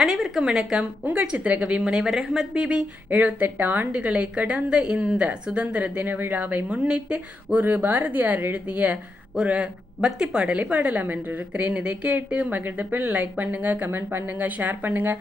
அனைவருக்கும் வணக்கம். உங்கள் சித்திரகவி முனைவர் ரஹ்மத் பிபி. எழுபத்தெட்டு ஆண்டுகளை கடந்த இந்த சுதந்திர தின விழாவை முன்னிட்டு ஒரு பாரதியார் எழுதிய ஒரு பக்தி பாடலை பாடலாம் என்று இருக்கிறேன் இதை கேட்டு மகிழ்ந்த பின் லைக் பண்ணுங்க கமெண்ட் பண்ணுங்க ஷேர் பண்ணுங்க.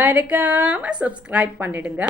மறக்காம சப்ஸ்கிரைப் பண்ணிடுங்க.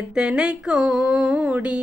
எத்தனை கோடி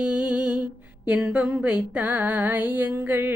இன்பம் வைத்தாய் எங்கள்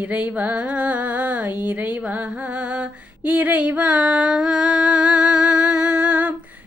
இறைவா இறைவா. இறைவா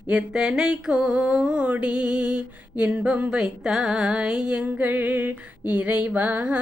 எத்தனை கோடி இன்பம் வைத்தாய் எங்கள் இறைவா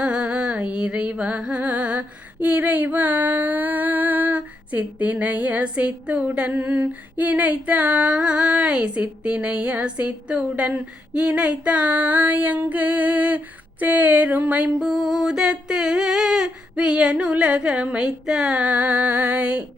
இறைவா இறைவா. சித்தினைய சித்துடன் இணைத்தாய் சித்தினைய சித்துடன் இணைத்தாய் அங்கு சேரும் ஐம்பூதத்து வியனுலகமைத்தாய்.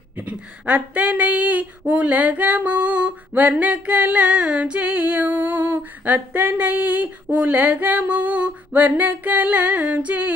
அத்தனை உலகமோ வர்ணக்கலஞ்செய்யும். அத்தனை உலகமோ வர்ணக்கலஞ்செய்யும்.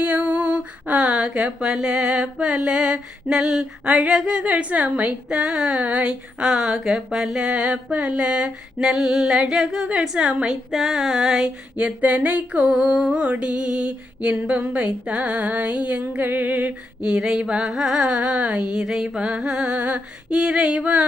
ஆக பல பல நல் அழகுகள் சமைத்தாய். ஆக பல பல நல்லழகுகள் சமைத்தாய். எத்தனை கோடி இன்பம் வைத்தாய் எங்கள் இறைவா இறைவா இறைவா.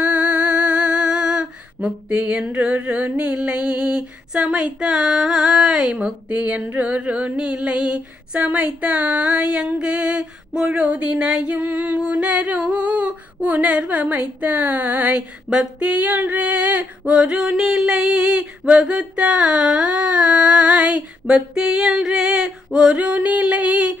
முக்தி என்றொரு நிலை சமைத்தாய். முக்தி என்றொரு நிலை சமைத்தாய். அங்கு முழுதினையும் உணரும் உணர்வமைத்தாய். பக்தி என்று ஒரு நிலை வகுத்தாய். பக்தி என்று ஒரு நிலை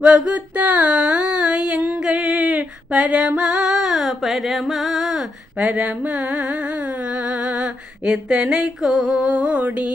வகுத்தாய். எங்கள் பரமா பரமா பரமா எத்தனை கோடி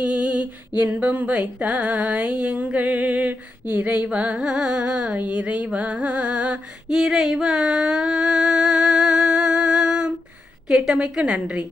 இன்பம் வைத்தாய் எங்கள் இறைவா இறைவா இறைவா. கேட்டமைக்கு நன்றி.